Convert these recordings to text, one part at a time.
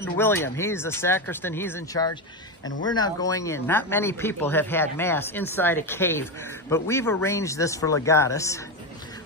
And William, he's the sacristan, he's in charge, and we're now going in. Not many people have had Mass inside a cave, but we've arranged this for Legatus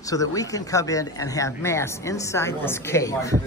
so that we can come in and have Mass inside this cave. And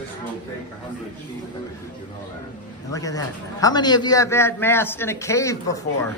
look at that. How many of you have had Mass in a cave before?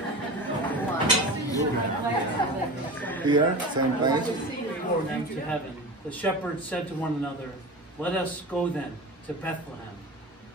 Here, same place. Before them to heaven, the shepherds said to one another, Let us go then to Bethlehem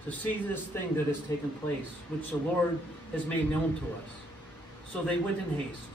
to see this thing that has taken place, which the Lord has made known to us. So they went in haste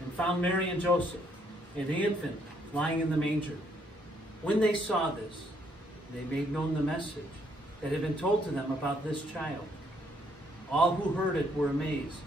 and found Mary and Joseph and the infant lying in the manger. When they saw this, they made known the message that had been told to them about this child. All who heard it were amazed,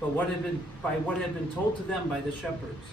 but what had been by what had been told to them by the shepherds.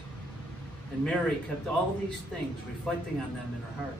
And Mary kept all these things, reflecting on them in her heart.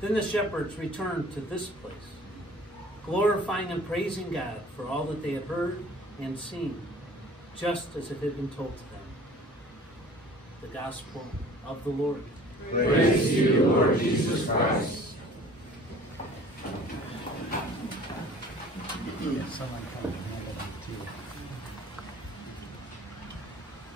Then the shepherds returned to this place, glorifying and praising God for all that they had heard and seen, just as it had been told to them. The Gospel of the Lord. Praise to you, Lord Jesus Christ.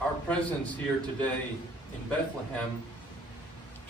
Our presence here today in Bethlehem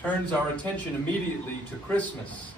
turns our attention immediately to Christmas.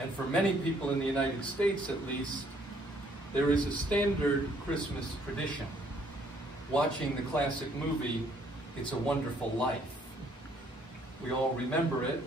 And for many people in the United States, at least, there is a standard Christmas tradition watching the classic movie, It's a Wonderful Life. We all remember it.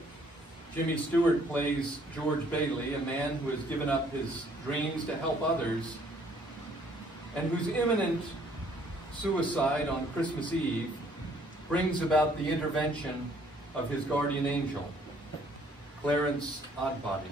Jimmy Stewart plays George Bailey, a man who has given up his dreams to help others and whose imminent suicide on Christmas Eve brings about the intervention of his guardian angel, Clarence Odbody.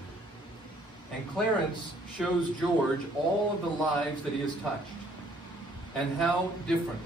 And Clarence shows George all of the lives that he has touched and how different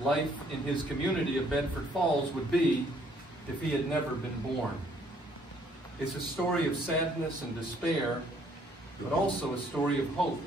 life in his community of Bedford Falls would be if he had never been born. It's a story of sadness and despair, but also a story of hope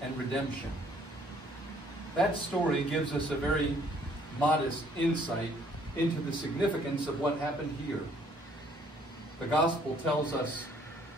and redemption. That story gives us a very modest insight into the significance of what happened here. The gospel tells us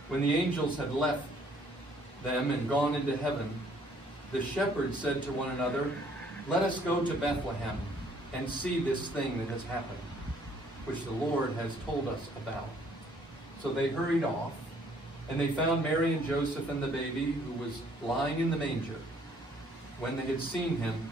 when the angels had left them and gone into heaven, the shepherds said to one another, Let us go to Bethlehem and see this thing that has happened, which the Lord has told us about. So they hurried off, and they found Mary and Joseph and the baby who was lying in the manger. When they had seen him,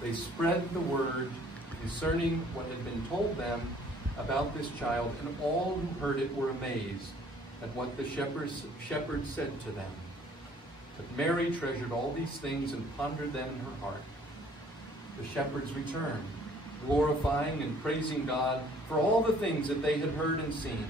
they spread the word concerning what had been told them about this child, and all who heard it were amazed at what the shepherds, shepherds said to them. But Mary treasured all these things and pondered them in her heart. The shepherds returned, glorifying and praising God for all the things that they had heard and seen,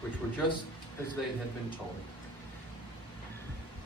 which were just as they had been told.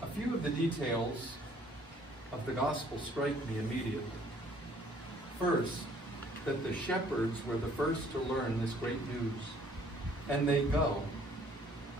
A few of the details of the gospel strike me immediately. First, that the shepherds were the first to learn this great news. And they go.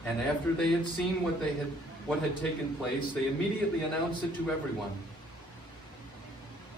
And after they had seen what they had what had taken place, they immediately announce it to everyone.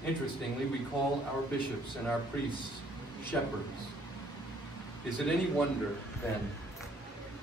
Interestingly, we call our bishops and our priests shepherds. Is it any wonder, then,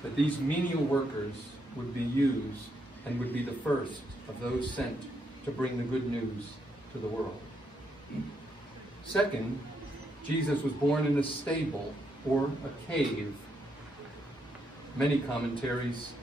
that these menial workers would be used and would be the first of those sent to bring the good news to the world? Second, Jesus was born in a stable or a cave. Many commentaries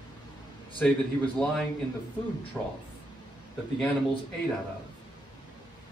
say that he was lying in the food trough that the animals ate out of.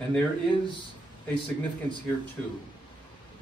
And there is a significance here too,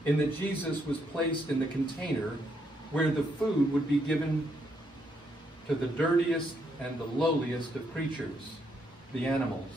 in that Jesus was placed in the container where the food would be given to the dirtiest and the lowliest of creatures, the animals.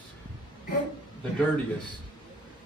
The dirtiest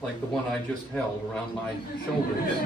like the one I just held around my shoulders.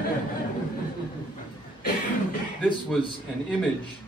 this was an image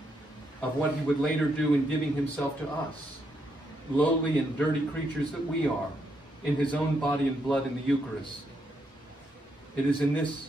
of what he would later do in giving himself to us, lowly and dirty creatures that we are, in his own body and blood in the Eucharist. It is in this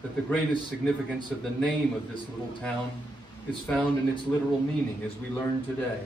that the greatest significance of the name of this little town is found in its literal meaning, as we learn today.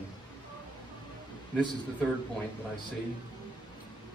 This is the third point that I see.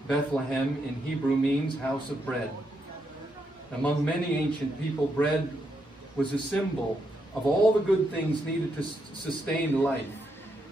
Bethlehem in Hebrew means house of bread. Among many ancient people, bread was a symbol of all the good things needed to sustain life,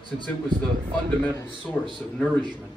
since it was the fundamental source of nourishment.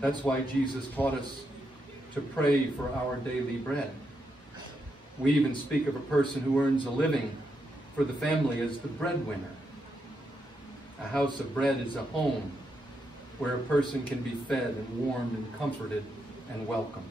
That's why Jesus taught us to pray for our daily bread. We even speak of a person who earns a living for the family as the breadwinner. A house of bread is a home where a person can be fed and warmed and comforted and welcomed.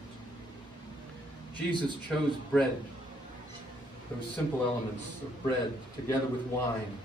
Jesus chose bread, those simple elements of bread, together with wine,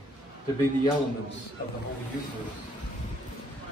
to be the elements of the Holy Eucharist.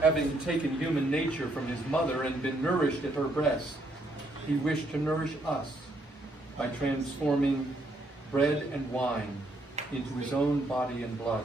Having taken human nature from his mother and been nourished at her breast, he wished to nourish us by transforming bread and wine into his own body and blood.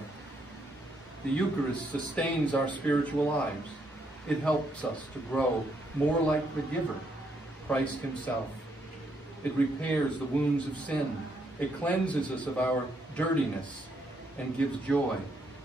The Eucharist sustains our spiritual lives. It helps us to grow more like the giver, Christ himself. It repairs the wounds of sin. It cleanses us of our dirtiness and gives joy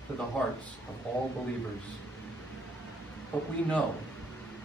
to the hearts of all believers. But we know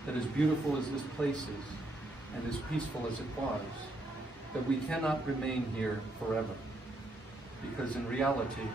that as beautiful as this place is, and as peaceful as it was, that we cannot remain here forever. Because in reality,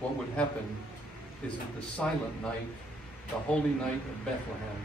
what would happen is that the silent night, the holy night of Bethlehem,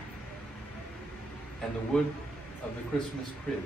and the wood of the Christmas crib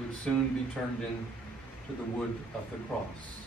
would soon be turned into the wood of the cross.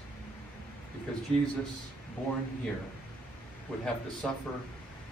Because Jesus, born here, would have to suffer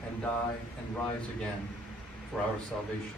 and die and rise again for our salvation.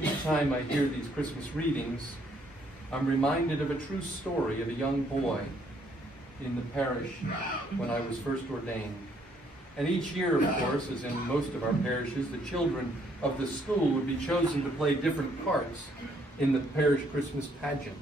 Each time I hear these Christmas readings, I'm reminded of a true story of a young boy in the parish when I was first ordained. And each year, of course, as in most of our parishes, the children of the school would be chosen to play different parts in the parish Christmas pageant.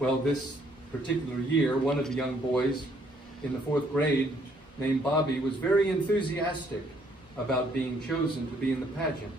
Well, this particular year, one of the young boys in the fourth grade named Bobby was very enthusiastic about being chosen to be in the pageant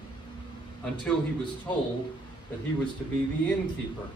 until he was told that he was to be the innkeeper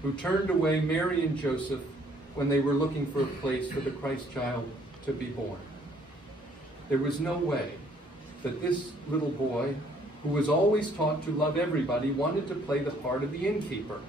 who turned away Mary and Joseph when they were looking for a place for the Christ child to be born. There was no way that this little boy, who was always taught to love everybody, wanted to play the part of the innkeeper,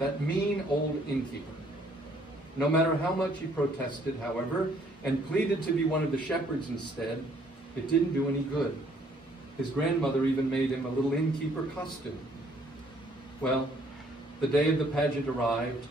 that mean old innkeeper. No matter how much he protested, however, and pleaded to be one of the shepherds instead, it didn't do any good. His grandmother even made him a little innkeeper costume. Well, the day of the pageant arrived,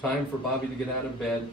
time for Bobby to get out of bed.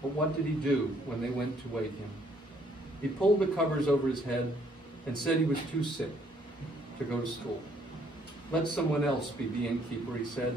But what did he do when they went to wake him? He pulled the covers over his head and said he was too sick to go to school. Let someone else be the innkeeper, he said.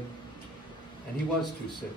And he was too sick.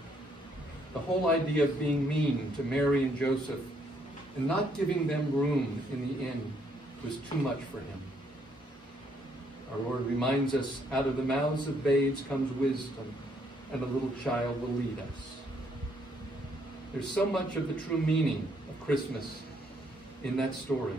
The whole idea of being mean to Mary and Joseph and not giving them room in the inn was too much for him. Our Lord reminds us, out of the mouths of babes comes wisdom, and a little child will lead us. There's so much of the true meaning of Christmas in that story,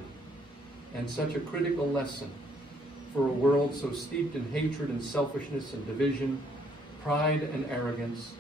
and such a critical lesson for a world so steeped in hatred and selfishness and division, pride and arrogance,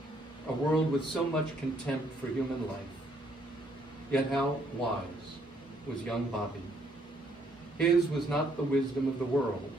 a world with so much contempt for human life. Yet how wise was young Bobby. His was not the wisdom of the world,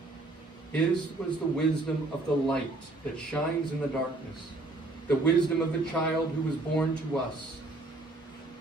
his was the wisdom of the light that shines in the darkness, the wisdom of the child who was born to us,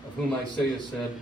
of whom Isaiah said,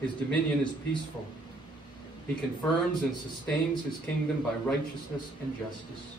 His dominion is peaceful. He confirms and sustains his kingdom by righteousness and justice.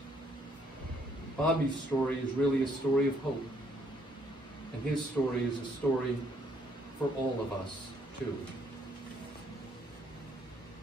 Bobby's story is really a story of hope, and his story is a story for all of us, too.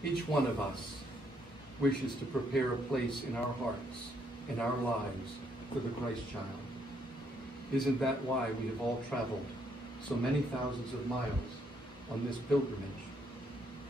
Each one of us wishes to prepare a place in our hearts, in our lives, for the Christ child. Isn't that why we have all traveled so many thousands of miles on this pilgrimage?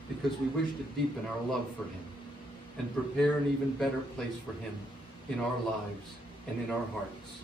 Because we wish to deepen our love for him and prepare an even better place for him in our lives and in our hearts.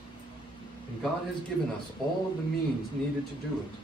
And God has given us all of the means needed to do it.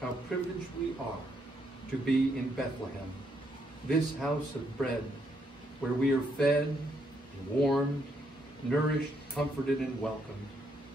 How privileged we are to be in Bethlehem, this house of bread where we are fed and warmed, nourished, comforted, and welcomed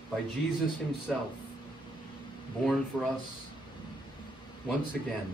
by Jesus himself, born for us once again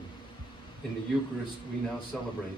in the Eucharist we now celebrate,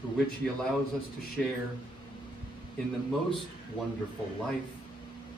through which he allows us to share in the most wonderful life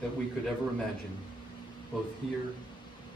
that we could ever imagine, both here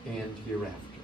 and hereafter.